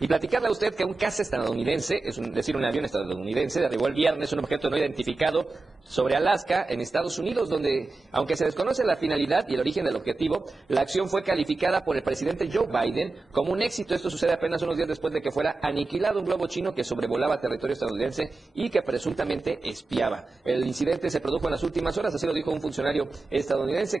Y platicarle a usted que un caza estadounidense, es un, decir, un avión estadounidense, derribó el viernes un objeto no identificado sobre Alaska, en Estados Unidos, donde, aunque se desconoce la finalidad y el origen del objetivo, la acción fue calificada por el presidente Joe Biden como un éxito. Esto sucede apenas unos días después de que fuera aniquilado un globo chino que sobrevolaba territorio estadounidense y que presuntamente espiaba. El incidente se produjo en las últimas horas, así lo dijo un funcionario estadounidense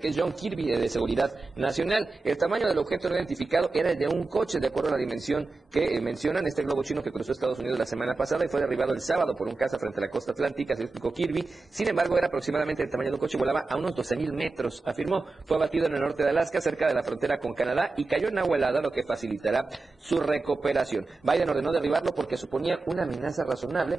que es John Kirby de Seguridad Nacional. El tamaño del objeto no identificado era el de un coche, de acuerdo a la dimensión que eh, mencionan, este globo chino que cruzó Estados Unidos la semana pasada y fue derribado el sábado por un caza frente a la costa atlántica, se explicó Kirby. Sin embargo, era aproximadamente el tamaño de un coche volaba a unos 12.000 metros, afirmó. Fue abatido en el norte de Alaska, cerca de la frontera con Canadá, y cayó en agua helada, lo que facilitará su recuperación. Biden ordenó derribarlo porque suponía una amenaza razonable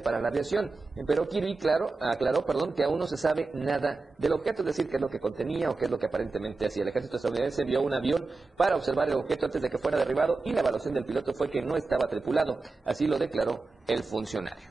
para la aviación. Pero Kirby, claro, aclaró perdón, que aún no se sabe nada del objeto, es decir, qué es lo que contenía o qué es lo que aparentemente hacía. El ejército estadounidense envió un avión para observar el objeto antes de que fuera derribado y la evaluación del piloto fue que no estaba tripulado. Así lo declaró el funcionario.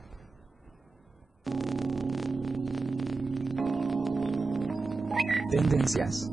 Tendencias.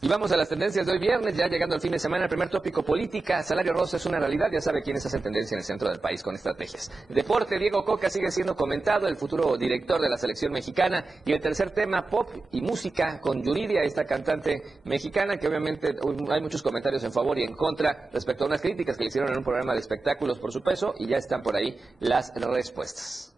Y vamos a las tendencias de hoy viernes, ya llegando al fin de semana. El primer tópico, política. Salario rosa es una realidad, ya sabe quiénes hacen tendencia en el centro del país con estrategias. Deporte, Diego Coca sigue siendo comentado, el futuro director de la selección mexicana. Y el tercer tema, pop y música, con Yuridia, esta cantante mexicana, que obviamente hay muchos comentarios en favor y en contra respecto a unas críticas que le hicieron en un programa de espectáculos por su peso, y ya están por ahí las respuestas.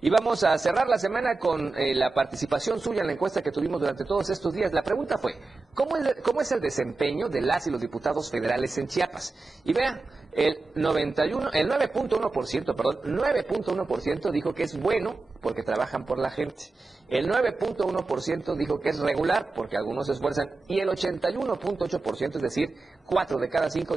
Y vamos a cerrar la semana con eh, la participación suya en la encuesta que tuvimos durante todos estos días. La pregunta fue, ¿cómo es, ¿cómo es el desempeño de las y los diputados federales en Chiapas? Y vea, el 91, el 9.1%, perdón, 9.1% dijo que es bueno porque trabajan por la gente. El 9.1% dijo que es regular porque algunos se esfuerzan y el 81.8%, es decir, 4 de cada 5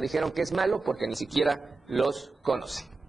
dijeron que es malo porque ni siquiera los conocen.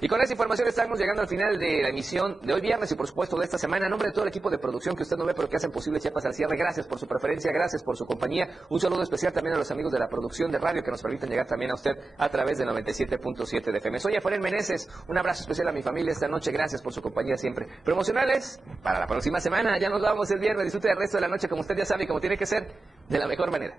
Y con esa información estamos llegando al final de la emisión de hoy viernes y por supuesto de esta semana. En nombre de todo el equipo de producción que usted no ve pero que hacen posible Chiapas al cierre, gracias por su preferencia, gracias por su compañía. Un saludo especial también a los amigos de la producción de radio que nos permiten llegar también a usted a través de 97.7 de FM. Soy Efraín Meneses, un abrazo especial a mi familia esta noche, gracias por su compañía siempre. Promocionales para la próxima semana, ya nos vamos el viernes, disfrute el resto de la noche como usted ya sabe y como tiene que ser, de la mejor manera.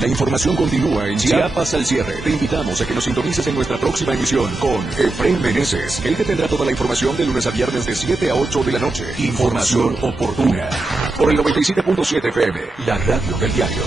La información continúa en Chiapas al cierre. Te invitamos a que nos sintonices en nuestra próxima emisión con Efraín Meneses. Él te tendrá toda la información de lunes a viernes de 7 a 8 de la noche. Información oportuna. Por el 97.7 FM, la radio del diario.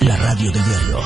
La radio del diario.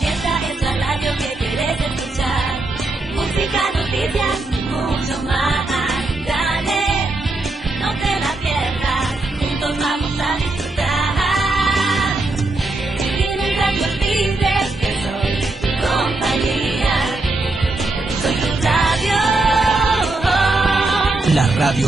Esta es la radio que quieres escuchar. Música, noticias.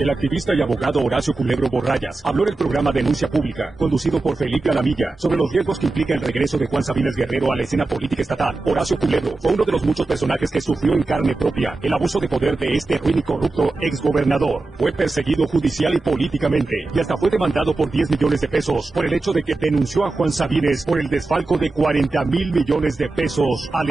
El activista y abogado Horacio Culebro Borrayas habló en el programa Denuncia Pública, conducido por Felipe Alamilla, sobre los riesgos que implica el regreso de Juan Sabines Guerrero a la escena política estatal. Horacio Culebro fue uno de los muchos personajes que sufrió en carne propia el abuso de poder de este ruin y corrupto exgobernador. Fue perseguido judicial y políticamente, y hasta fue demandado por 10 millones de pesos por el hecho de que denunció a Juan Sabines por el desfalco de 40 mil millones de pesos al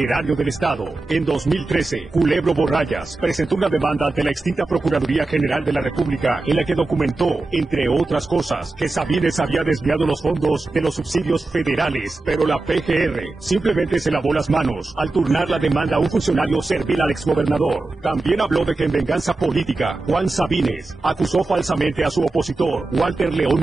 erario del Estado. En 2013, Culebro Borrayas presentó una demanda ante la extinta Procuraduría General de la República en la que documentó, entre otras cosas, que Sabines había desviado los fondos de los subsidios federales, pero la PGR simplemente se lavó las manos al turnar la demanda a un funcionario servil al exgobernador. También habló de que en venganza política, Juan Sabines acusó falsamente a su opositor, Walter León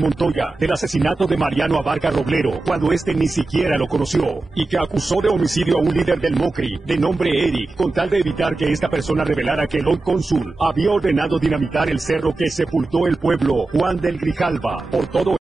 Montoya, del asesinato de Mariano Abarca Roblero, cuando este ni siquiera lo conoció, y que acusó de homicidio a un líder del MOCRI, de nombre Eric, con tal de evitar que esta persona revelara que el hoy cónsul había ordenado dinamitar el cerro que sepultó el pueblo Juan del Grijalva. Por todo